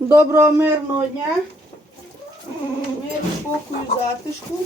Доброго мирного дня. Мир, спокою, затишку.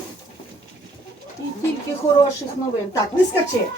І тільки хороших новин. Так, не скачи.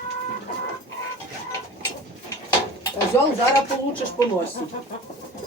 Козьол, зараз получиш по носі.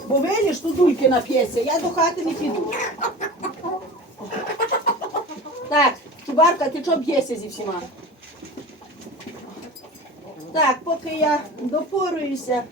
Бо виліш, то дульки нап'ється, я до хати не піду. Так, Чубарка, ти чого б'єшся зі всіма? Так, поки я допоруюся,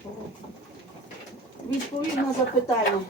відповім на запитання.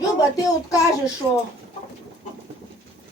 Люба, ти от кажеш, що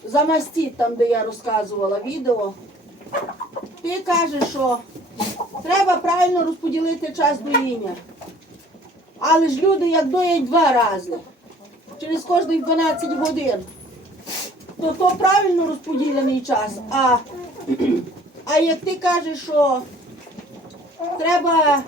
за мастіт, там, де я розказувала відео, ти кажеш, що треба правильно розподілити час доїння. Але ж люди як доять два рази, через кожних 12 годин, то то правильно розподілений час. А, а як ти кажеш, що треба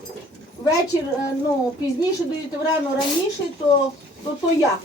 вечір, е, ну, пізніше доїти врано раніше, то, то, то як?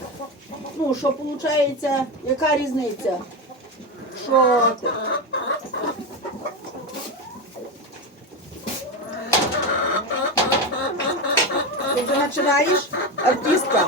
Ну, що виходить, яка різниця? Що ти? Ти вже починаєш? Артистка.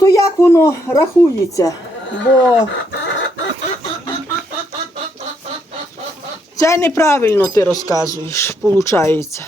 То як воно рахується? Бо це неправильно ти розказуєш, виходить.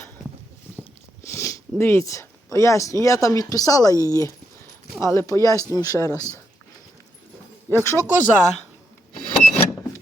Дивіться, пояснюю. Я там відписала її, але пояснюю ще раз. Якщо коза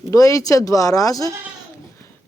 доїться два рази,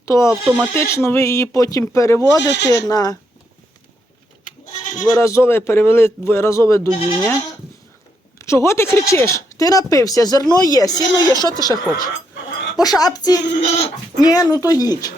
то автоматично ви її потім переводите на дворазове, перевели дворазове доїння. Чого ти кричиш? Ти напився, зерно є, сіно є, що ти ще хочеш? По шапці? Ні, ну то їдь.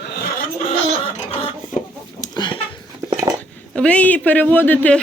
Ви її переводите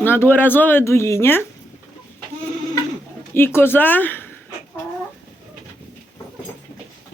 на дворазове доїння. І коза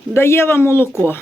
дає вам молоко.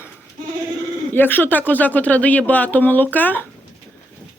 Якщо та коза, котра дає багато молока,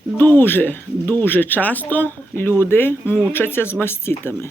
дуже, дуже часто люди мучаться з мастітами.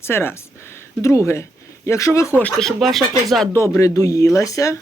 Це раз. Друге, якщо ви хочете, щоб ваша коза добре доїлася,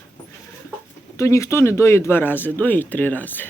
то ніхто не доїть два рази, доїть три рази.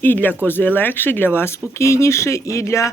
І для кози легше, для вас спокійніше, і для.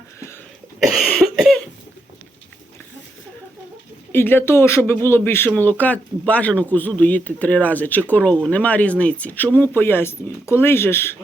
І для того, щоб було більше молока, бажано козу доїти три рази чи корову, нема різниці. Чому пояснюю? Коли ж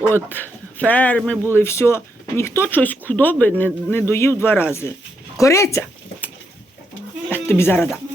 от ферми були, все, ніхто щось худоби не, не доїв два рази. Кориця! Тобі зараз дам.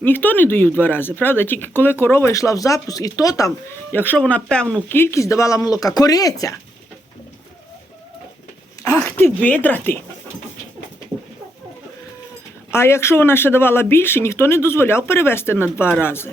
Ніхто не доїв два рази, правда? Тільки коли корова йшла в запуск, і то там, якщо вона певну кількість давала молока. Кориця! Ах ти видрати! А якщо вона ще давала більше, ніхто не дозволяв перевести на два рази.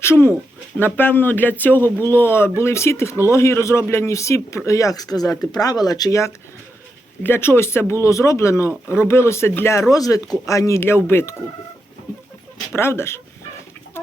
Чому? Напевно, для цього було, були всі технології розроблені, всі, як сказати, правила, чи як для чогось це було зроблено, робилося для розвитку, а не для вбитку. Правда ж?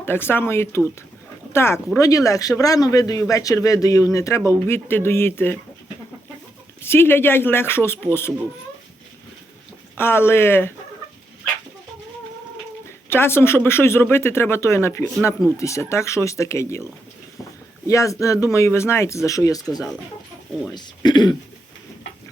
Так само і тут. Так, вроді легше, врано видаю, вечір видаю, не треба обідти доїти. Всі глядять легшого способу. Але часом, щоб щось зробити, треба тою нап'ю- напнутися. Так, що ось таке діло. Я е, думаю, ви знаєте, за що я сказала. Ось.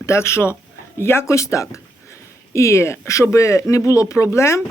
Так що якось так. І щоб не було проблем,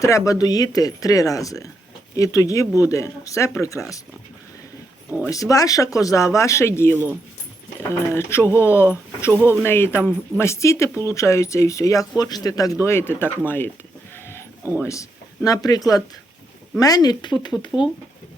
треба доїти три рази. І тоді буде все прекрасно. Ось ваша коза, ваше діло. Е, Чого, чого в неї там мастіти получаються і все. Як хочете, так доїте, так маєте. Ось. Наприклад, в мене тьфу-тьфу-тьфу,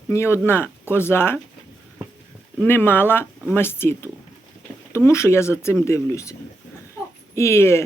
ні одна коза не мала мастіту. Тому що я за цим дивлюся. І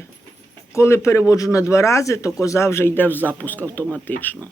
коли переводжу на два рази, то коза вже йде в запуск автоматично.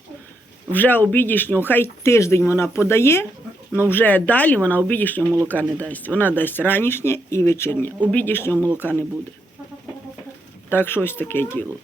Вже обідішнього, хай тиждень вона подає, але вже далі вона обідішнього молока не дасть. Вона дасть ранішнє і вечірнє. Обідішнього молока не буде. Так що ось таке діло.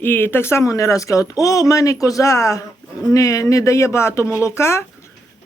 І так само не раз кажуть, о, в мене коза не, не дає багато молока.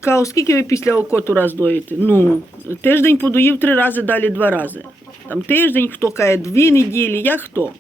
Кажу, скільки ви після окоту раз доїте? Ну, тиждень подоїв три рази, далі два рази. Там тиждень, хто каже, дві неділі, я хто.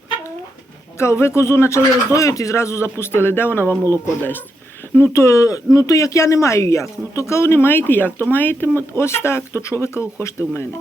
Ви козу почали роздоювати і зразу запустили, де вона вам молоко дасть. Ну то, ну то як я не маю як. Ну то кажу, не маєте як, то маєте ось так, то що ви кажу, хочете в мене.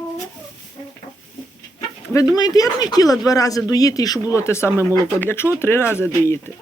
Ви думаєте, я б не хотіла два рази доїти і щоб було те саме молоко. Для чого три рази доїти?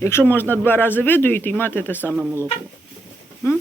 Якщо можна два рази видоїти і мати те саме молоко. М?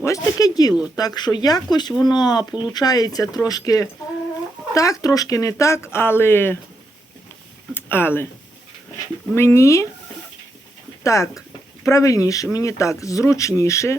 Ось таке діло. Так що якось воно виходить трошки так, трошки не так, але, але мені так правильніше, мені так зручніше,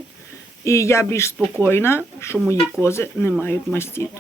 і я більш спокійна, що мої кози не мають мастіту.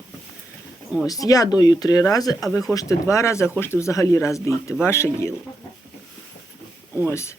Ось, я дою три рази, а ви хочете два рази, а хочете взагалі раз доїти. Ваше діло. Ось.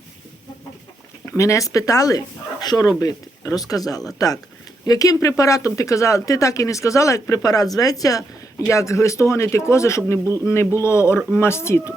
Мене спитали, що робити. Розказала. Так. Яким препаратом ти казала? Ти так і не сказала, як препарат зветься, як глистогонити кози, щоб не бу- не було мастіту.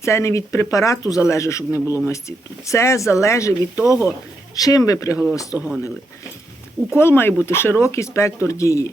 Це не від препарату залежить, щоб не було мастіту. Це залежить від того, чим ви приглистогонили. Укол має бути широкий спектр дії,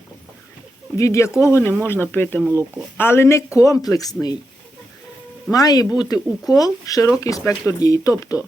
від якого не можна пити молоко. Але не комплексний. Має бути укол широкий спектр дії. Тобто,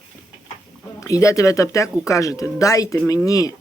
йдете в аптеку, кажете, дайте мені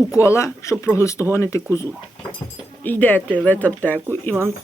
укола, щоб проглистогонити козу. Йдете в аптеку і вам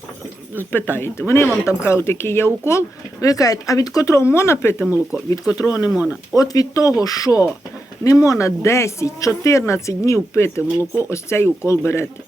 питаєте. Вони вам там кажуть, який є укол. Ви кажете, а від котрого можна пити молоко? Від котрого не можна. От від того, що не можна 10-14 днів пити молоко, ось цей укол берете.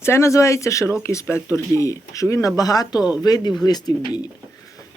Це називається широкий спектр дії, що він на багато видів глистів діє.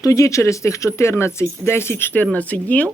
Тоді через тих 14, 10-14 днів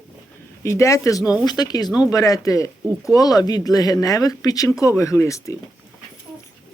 йдете знову ж таки знову берете укола від легеневих печінкових глистів.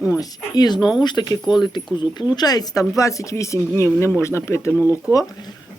Ось. І знову ж таки колите козу. Получається, там 28 днів не можна пити молоко,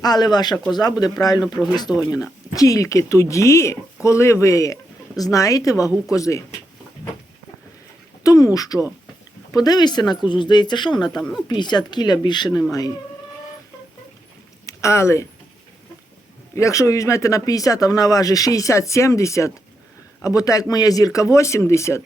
але ваша коза буде правильно проглистогонена. Тільки тоді, коли ви знаєте вагу кози. Тому що подивишся на козу, здається, що вона там ну, 50 кіля більше немає. Але якщо ви візьмете на 50, а вона важить 60-70, або так як моя зірка 80,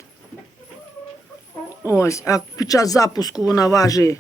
ось, а під час запуску вона важить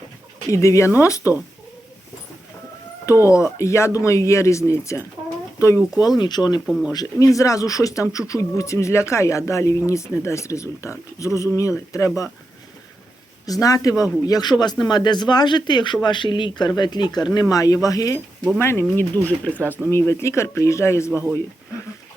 і 90, то я думаю, є різниця. Той укол нічого не поможе. Він зразу щось там чуть-чуть буцім злякає, а далі він ніц не дасть результату. Зрозуміли? Треба знати вагу. Якщо вас нема де зважити, якщо ваш лікар, ветлікар не має ваги, бо в мене мені дуже прекрасно, мій ветлікар приїжджає з вагою.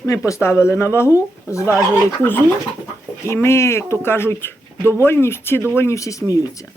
Ми поставили на вагу, зважили кузу, і ми, як то кажуть, довольні, всі довольні, всі сміються.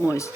Ось.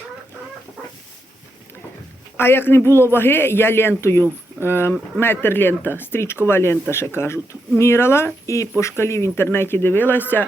А як не було ваги, я лентою, е, метр лента, стрічкова лента, ще кажуть, міряла і по шкалі в інтернеті дивилася.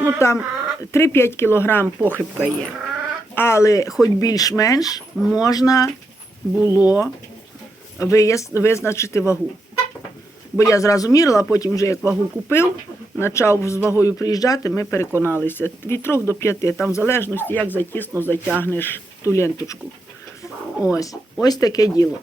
Ну там 3-5 кілограм похибка є. Але хоч більш-менш можна було визначити вагу. Бо я зразу мірила, потім вже як вагу купив, почав з вагою приїжджати, ми переконалися. Від 3 до 5, там в залежності, як затісно затягнеш ту ленточку. Ось, ось таке діло.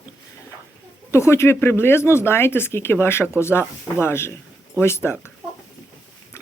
То хоч ви приблизно знаєте, скільки ваша коза важить. Ось так.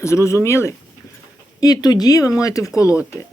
Зрозуміли? І тоді ви можете вколоти.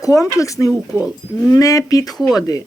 Комплексний укол не підходить,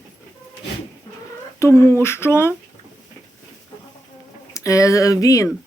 тому що е, він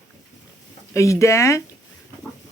йде,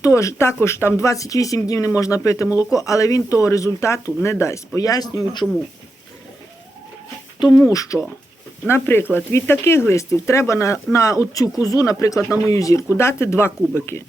тож, також там 28 днів не можна пити молоко, але він того результату не дасть. Пояснюю чому. Тому що, наприклад, від таких листів треба на, на цю козу, наприклад, на мою зірку, дати два кубики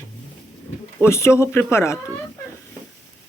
ось цього препарату.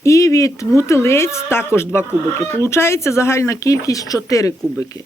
І від мутилиць також два кубики. Получається загальна кількість 4 кубики.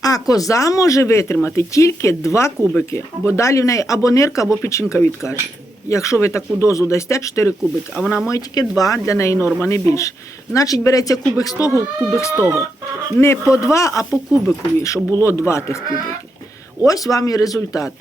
А коза може витримати тільки два кубики, бо далі в неї або нирка, або печінка відкаже. Якщо ви таку дозу дасте 4 кубики, а вона має тільки два, для неї норма, не більше. Значить, береться кубик з того, кубик з того. Не по два, а по кубикові, щоб було два тих кубики. Ось вам і результат.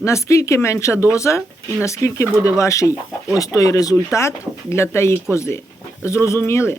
Наскільки менша доза і наскільки буде ваш ось той результат для тієї кози. Зрозуміли?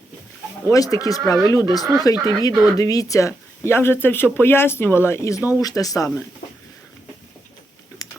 Ось такі справи. Люди, слухайте відео, дивіться. Я вже це все пояснювала і знову ж те саме.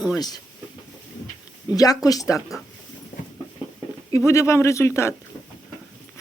Ось. Якось так. І буде вам результат.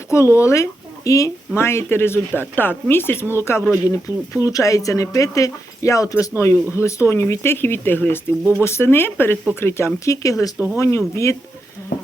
Вкололи і маєте результат. Так, місяць молока вроді не виходить не пити. Я от весною глистогоню від тих і від тих глистів, бо восени перед покриттям тільки глистогоню від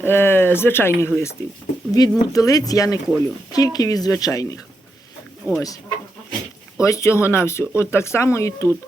е, звичайних глистів. Від мотилиць я не колю, тільки від звичайних. Ось. Ось цього на всю. От так само і тут.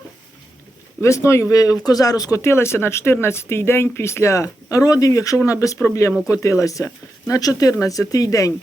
Весною ви- коза розкотилася на 14-й день після родів, якщо вона без проблем котилася. На 14-й день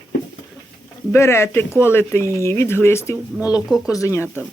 берете, колите її від глистів, молоко козенятам.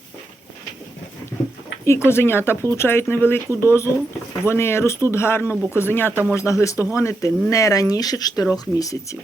І козенята отримують невелику дозу. Вони ростуть гарно, бо козенята можна глистогонити не раніше 4 місяців.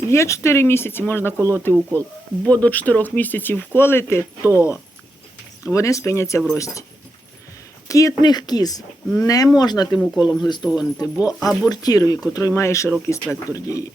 Є 4 місяці, можна колоти укол. Бо до 4 місяців колити, то вони спиняться в рості. Кітних кіз не можна тим уколом глистогонити, бо абортірує, котрий має широкий спектр дії.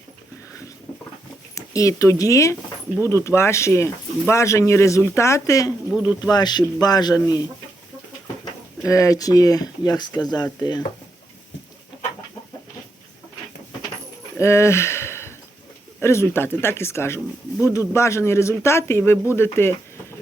І тоді будуть ваші бажані результати, будуть ваші бажані е, ті, як сказати, е, результати, так і скажемо. Будуть бажані результати, і ви будете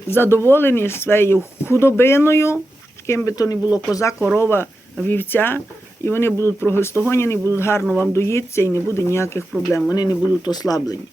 задоволені своєю худобиною, ким би то не було коза, корова, вівця, і вони будуть проглистогоняні, будуть гарно вам доїтися і не буде ніяких проблем. Вони не будуть ослаблені.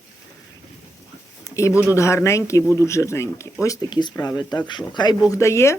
І будуть гарненькі, і будуть жирненькі. Ось такі справи. Так що хай Бог дає,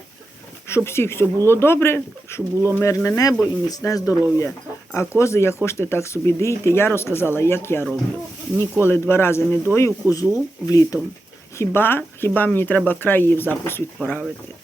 щоб всіх все було добре, щоб було мирне небо і міцне здоров'я. А кози, як хочете так собі дійте, я розказала, як я роблю. Ніколи два рази не дою козу влітом. Хіба, хіба мені треба край її в запус відправити,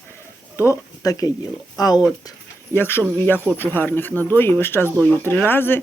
то таке діло. А от якщо я хочу гарних надоїв, весь час дою три рази,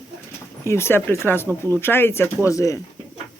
і все прекрасно виходить, кози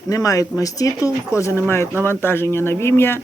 не мають мастіту, кози не мають навантаження на вім'я,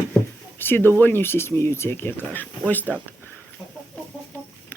всі довольні, всі сміються, як я кажу. Ось так.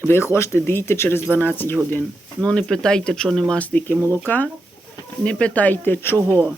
Ви хочете дійти через 12 годин. Ну не питайте, чого нема стільки молока, не питайте, чого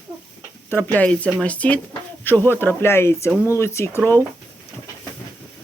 трапляється мастіт, чого трапляється у молоці кров,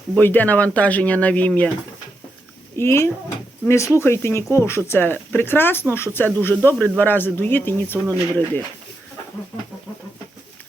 бо йде навантаження на вім'я. І не слухайте нікого, що це прекрасно, що це дуже добре, два рази доїти, ніц воно не вредить.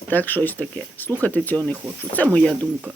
Так, щось таке. Слухати цього не хочу. Це моя думка.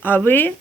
А ви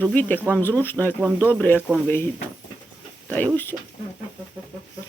робіть, як вам зручно, як вам добре, як вам вигідно. Та й усе.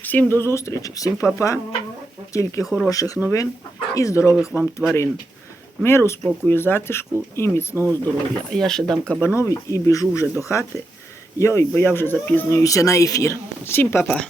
Всім до зустрічі, всім папа, тільки хороших новин і здорових вам тварин. Миру, спокою, затишку і міцного здоров'я. А я ще дам кабанові і біжу вже до хати. Йой, бо я вже запізнююся на ефір. Всім папа.